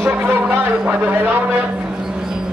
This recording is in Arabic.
شکل و کاری خود هلاونه